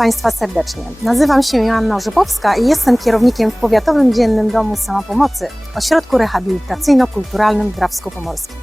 Państwa serdecznie. Nazywam się Joanna Orzepowska i jestem kierownikiem w Powiatowym Dziennym Domu Samopomocy Ośrodku Rehabilitacyjno-Kulturalnym w Drawsku-Pomorskim.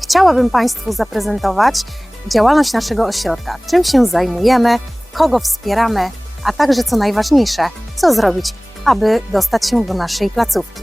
Chciałabym Państwu zaprezentować działalność naszego ośrodka, czym się zajmujemy, kogo wspieramy, a także co najważniejsze, co zrobić, aby dostać się do naszej placówki.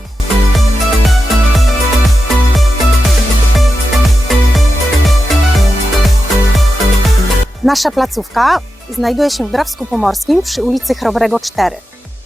Nasza placówka znajduje się w Drawsku Pomorskim przy ulicy Chrobrego 4,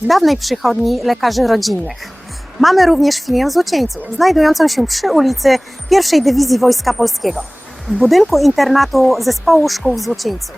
w dawnej przychodni lekarzy rodzinnych. Mamy również filię w Złocieńcu, znajdującą się przy ulicy pierwszej Dywizji Wojska Polskiego, w budynku internatu Zespołu Szkół w Złocieńcu.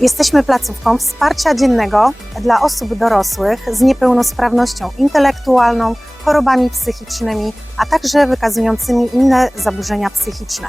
Jesteśmy placówką wsparcia dziennego dla osób dorosłych z niepełnosprawnością intelektualną, chorobami psychicznymi, a także wykazującymi inne zaburzenia psychiczne.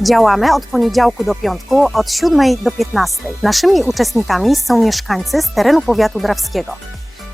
Działamy od poniedziałku do piątku od 7 do 15. Naszymi uczestnikami są mieszkańcy z terenu powiatu drawskiego.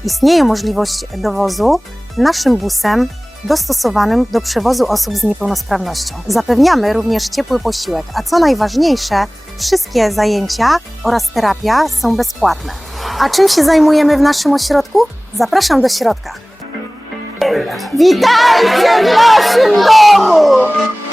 Istnieje możliwość dowozu naszym busem dostosowanym do przewozu osób z niepełnosprawnością. Zapewniamy również ciepły posiłek, a co najważniejsze, wszystkie zajęcia oraz terapia są bezpłatne. A czym się zajmujemy w naszym ośrodku? Zapraszam do środka. Witajcie w naszym domu!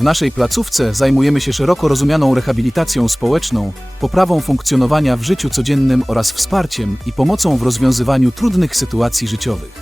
W naszej placówce zajmujemy się szeroko rozumianą rehabilitacją społeczną, poprawą funkcjonowania w życiu codziennym oraz wsparciem i pomocą w rozwiązywaniu trudnych sytuacji życiowych.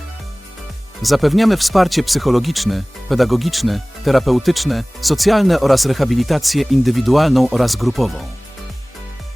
Zapewniamy wsparcie psychologiczne, pedagogiczne, terapeutyczne, socjalne oraz rehabilitację indywidualną oraz grupową.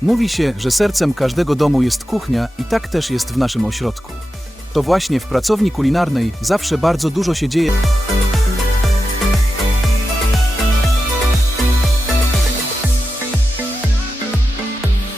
Mówi się, że sercem każdego domu jest kuchnia i tak też jest w naszym ośrodku. To właśnie w pracowni kulinarnej zawsze bardzo dużo się dzieje.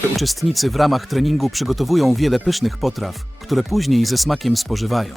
Uczestnicy w ramach treningu przygotowują wiele pysznych potraw, które później ze smakiem spożywają.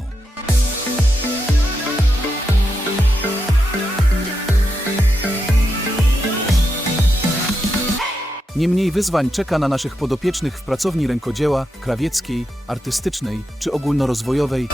Niemniej wyzwań czeka na naszych podopiecznych w pracowni rękodzieła, krawieckiej, artystycznej czy ogólnorozwojowej.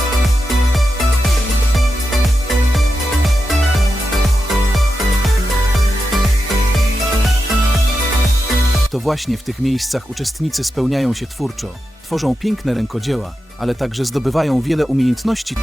To właśnie w tych miejscach uczestnicy spełniają się twórczo, tworzą piękne rękodzieła, ale także zdobywają wiele umiejętności.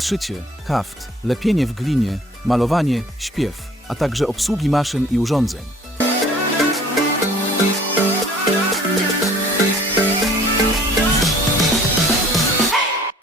Szycie, haft, lepienie w glinie, malowanie, śpiew, a także obsługi maszyn i urządzeń.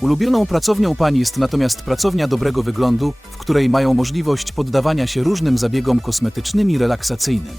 Ulubioną pracownią pań jest natomiast pracownia dobrego wyglądu, w której mają możliwość poddawania się różnym zabiegom kosmetycznym i relaksacyjnym.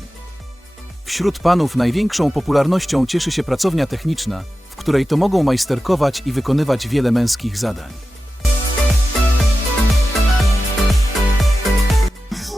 Wśród panów największą popularnością cieszy się pracownia techniczna, w której to mogą majsterkować i wykonywać wiele męskich zadań.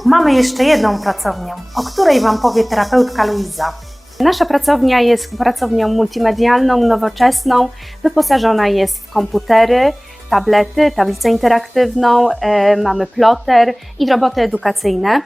Mamy jeszcze jedną pracownię, o której Wam powie terapeutka Luiza. Nasza pracownia jest pracownią multimedialną, nowoczesną, wyposażona jest w komputery, tablety, tablicę interaktywną, e, mamy ploter i roboty edukacyjne.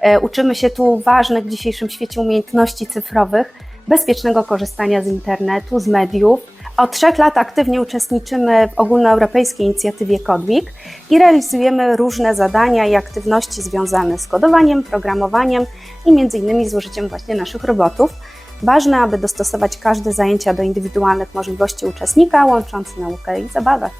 E, uczymy się tu ważnych w dzisiejszym świecie umiejętności cyfrowych, bezpiecznego korzystania z internetu, z mediów. Od trzech lat aktywnie uczestniczymy w ogólnoeuropejskiej inicjatywie Kodwik i realizujemy różne zadania i aktywności związane z kodowaniem, programowaniem i między innymi z użyciem właśnie naszych robotów. Ważne, aby dostosować każde zajęcia do indywidualnych możliwości uczestnika, łącząc naukę i zabawę.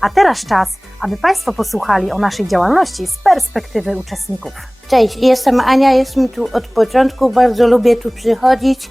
A teraz czas, aby Państwo posłuchali o naszej działalności z perspektywy uczestników. Cześć, jestem Ania, jestem tu od początku, bardzo lubię tu przychodzić.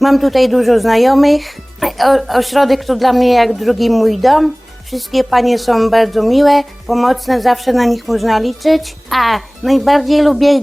Mam tutaj dużo znajomych. O, ośrodek to dla mnie jak drugi mój dom. Wszystkie panie są bardzo miłe, pomocne, zawsze na nich można liczyć. A najbardziej lubię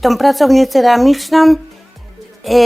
tą pracownię ceramiczną,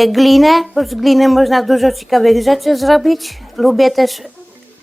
glinę, bo z gliny można dużo ciekawych rzeczy zrobić. Lubię też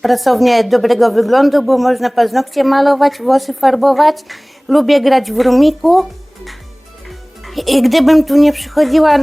pracownię dobrego wyglądu, bo można paznokcie malować, włosy farbować. Lubię grać w rumiku. I gdybym tu nie przychodziła,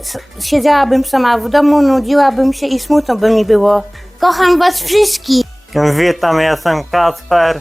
s- siedziałabym sama w domu, nudziłabym się i smutno by mi było. Kocham was wszystkich! Witam, jestem Kacper.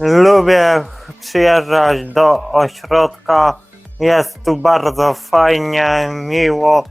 Lubię przyjeżdżać do ośrodka. Jest tu bardzo fajnie, miło.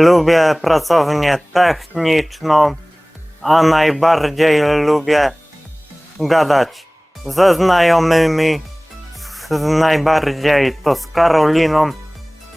Lubię pracownię techniczną, a najbardziej lubię gadać ze znajomymi, najbardziej to z Karoliną.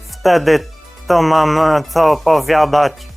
Wtedy to mam co opowiadać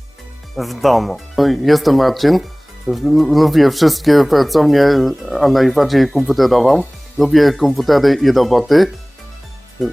w domu. No, Jestem Marcin. Lubię wszystkie pracownie, a najbardziej komputerową. Lubię komputery i roboty.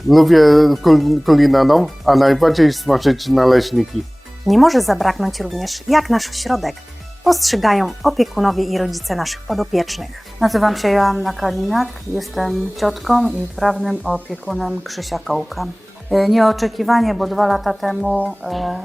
Lubię kul- kulinarną, a najbardziej smażyć naleśniki. Nie może zabraknąć również, jak nasz ośrodek postrzegają opiekunowie i rodzice naszych podopiecznych. Nazywam się Joanna Kalinak, jestem ciotką i prawnym opiekunem Krzysia Kołka. E, Nieoczekiwanie, bo dwa lata temu e,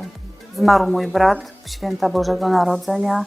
zmarł mój brat w święta Bożego Narodzenia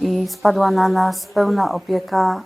i spadła na nas pełna opieka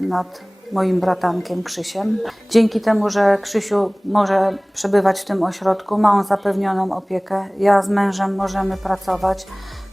e, nad moim bratankiem Krzysiem. Dzięki temu, że Krzysiu może przebywać w tym ośrodku, ma on zapewnioną opiekę. Ja z mężem możemy pracować.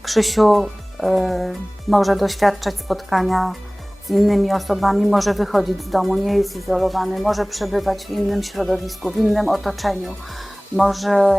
Krzysiu e, może doświadczać spotkania z innymi osobami, może wychodzić z domu, nie jest izolowany, może przebywać w innym środowisku, w innym otoczeniu, może,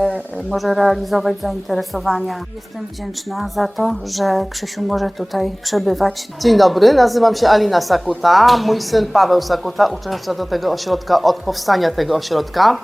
może realizować zainteresowania. Jestem wdzięczna za to, że Krzysiu może tutaj przebywać. Dzień dobry, nazywam się Alina Sakuta. Mój syn Paweł Sakuta uczęszcza do tego ośrodka od powstania tego ośrodka.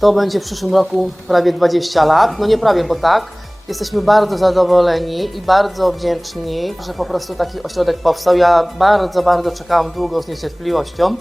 To będzie w przyszłym roku prawie 20 lat. No nie prawie, bo tak. Jesteśmy bardzo zadowoleni i bardzo wdzięczni, że po prostu taki ośrodek powstał. Ja bardzo, bardzo czekałam długo z niecierpliwością.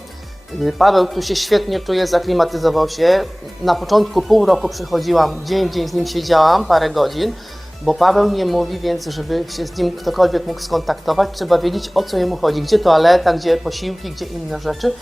Y, Paweł tu się świetnie czuje, zaklimatyzował się. Na początku pół roku przychodziłam, dzień w dzień z nim siedziałam, parę godzin, bo Paweł nie mówi, więc żeby się z nim ktokolwiek mógł skontaktować, trzeba wiedzieć o co jemu chodzi, gdzie toaleta, gdzie posiłki, gdzie inne rzeczy.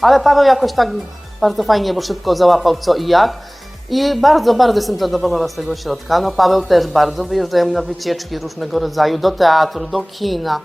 Ale Paweł jakoś tak bardzo fajnie, bo szybko załapał co i jak. I bardzo, bardzo jestem zadowolona z tego ośrodka. No Paweł też bardzo. Wyjeżdżają na wycieczki różnego rodzaju, do teatru, do kina,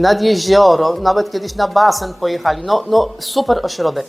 nad jezioro, nawet kiedyś na basen pojechali. No, no super ośrodek.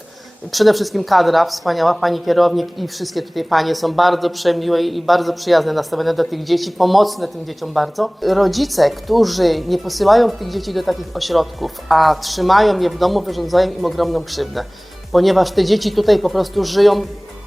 Przede wszystkim kadra, wspaniała pani kierownik i wszystkie tutaj panie są bardzo przemiłe i bardzo przyjazne, nastawione do tych dzieci, pomocne tym dzieciom bardzo. Rodzice, którzy nie posyłają tych dzieci do takich ośrodków, a trzymają je w domu, wyrządzają im ogromną krzywdę, ponieważ te dzieci tutaj po prostu żyją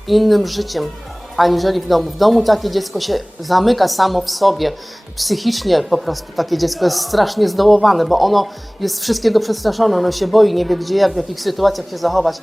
innym życiem aniżeli w domu. W domu takie dziecko się zamyka samo w sobie. Psychicznie po prostu takie dziecko jest strasznie zdołowane, bo ono jest wszystkiego przestraszone, ono się boi, nie wie gdzie, jak, w jakich sytuacjach się zachować.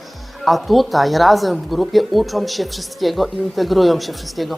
A tutaj razem w grupie uczą się wszystkiego i integrują się wszystkiego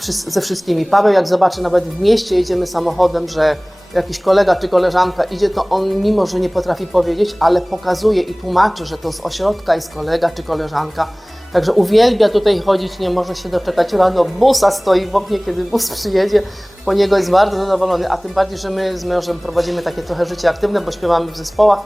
wszys- ze wszystkimi. Paweł jak zobaczy nawet w mieście jedziemy samochodem, że jakiś kolega czy koleżanka idzie, to on mimo, że nie potrafi powiedzieć, ale pokazuje i tłumaczy, że to z ośrodka jest kolega czy koleżanka. Także uwielbia tutaj chodzić, nie może się doczekać rano. Busa stoi w oknie, kiedy bus przyjedzie. Po niego jest bardzo zadowolony, a tym bardziej, że my z mężem prowadzimy takie trochę życie aktywne, bo śpiewamy w zespołach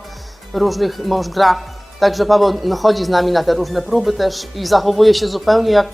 różnych, mąż gra. Także Paweł no, chodzi z nami na te różne próby też i zachowuje się zupełnie jak,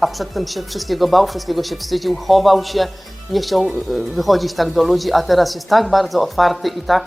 a przedtem się wszystkiego bał, wszystkiego się wstydził, chował się, nie chciał y, wychodzić tak do ludzi, a teraz jest tak bardzo otwarty i tak,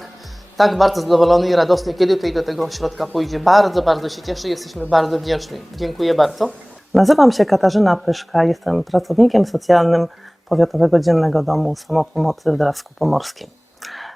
tak bardzo zadowolony i radosny, kiedy tutaj do tego ośrodka pójdzie. Bardzo, bardzo się cieszy, jesteśmy bardzo wdzięczni. Dziękuję bardzo. Nazywam się Katarzyna Pyszka, jestem pracownikiem socjalnym Powiatowego Dziennego Domu Samopomocy w Drawsku Pomorskim.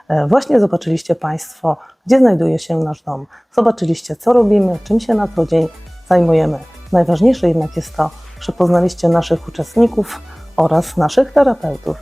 E, Właśnie zobaczyliście Państwo, gdzie znajduje się nasz dom. Zobaczyliście, co robimy, czym się na co dzień zajmujemy. Najważniejsze jednak jest to, że poznaliście naszych uczestników oraz naszych terapeutów.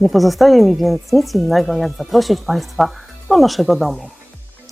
Nie pozostaje mi więc nic innego, jak zaprosić Państwa do naszego domu.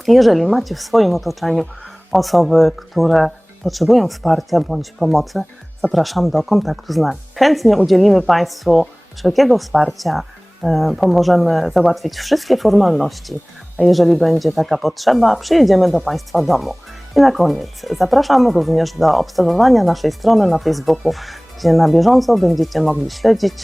Jeżeli macie w swoim otoczeniu osoby, które potrzebują wsparcia bądź pomocy, zapraszam do kontaktu z nami. Chętnie udzielimy Państwu wszelkiego wsparcia, e, pomożemy załatwić wszystkie formalności, a jeżeli będzie taka potrzeba, przyjedziemy do Państwa domu. I na koniec zapraszam również do obserwowania naszej strony na Facebooku, gdzie na bieżąco będziecie mogli śledzić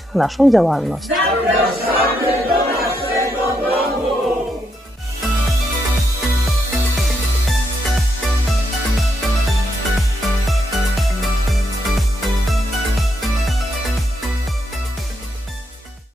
naszą działalność.